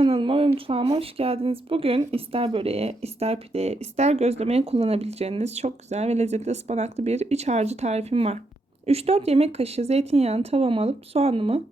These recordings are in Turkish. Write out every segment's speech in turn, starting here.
Kanalıma ve mutfağıma hoş geldiniz. Bugün ister böreğe, ister pideye, ister gözlemeye kullanabileceğiniz çok güzel ve lezzetli ıspanaklı bir iç harcı tarifim var. 3-4 yemek kaşığı zeytinyağını tavama alıp soğanımı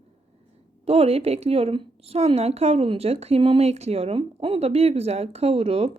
doğrayıp ekliyorum. Soğanlar kavrulunca kıymamı ekliyorum. Onu da bir güzel kavurup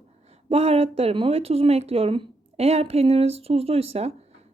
baharatlarımı ve tuzumu ekliyorum. Eğer peyniriniz tuzluysa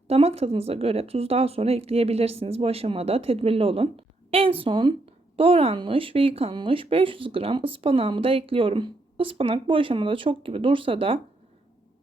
damak tadınıza göre tuz daha sonra ekleyebilirsiniz. Bu aşamada tedbirli olun. En son doğranmış ve yıkanmış 500 gram ıspanağımı da ekliyorum. Ispanak bu aşamada çok gibi dursa da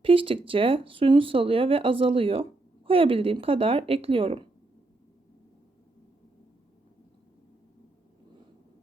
piştikçe suyunu salıyor ve azalıyor. Koyabildiğim kadar ekliyorum.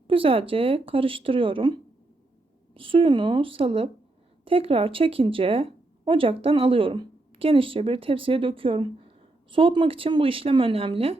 Güzelce karıştırıyorum. Suyunu salıp tekrar çekince ocaktan alıyorum. Genişçe bir tepsiye döküyorum. Soğutmak için bu işlem önemli.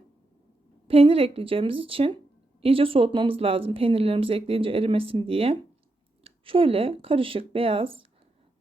Peynir ekleyeceğimiz için iyice soğutmamız lazım. Peynirlerimizi ekleyince erimesin diye. Şöyle karışık beyaz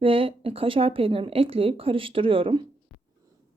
ve kaşar peynirimi ekleyip karıştırıyorum.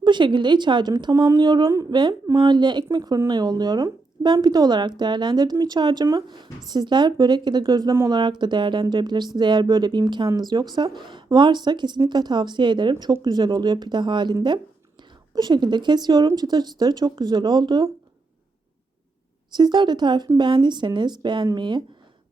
Bu şekilde iç harcımı tamamlıyorum ve mahalle ekmek fırınına yolluyorum. Ben pide olarak değerlendirdim iç harcımı. Sizler börek ya da gözleme olarak da değerlendirebilirsiniz eğer böyle bir imkanınız yoksa. Varsa kesinlikle tavsiye ederim. Çok güzel oluyor pide halinde. Bu şekilde kesiyorum. Çıtır çıtır çok güzel oldu. Sizler de tarifimi beğendiyseniz beğenmeyi,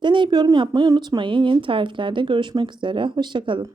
deneyip yorum yapmayı unutmayın. Yeni tariflerde görüşmek üzere. Hoşçakalın.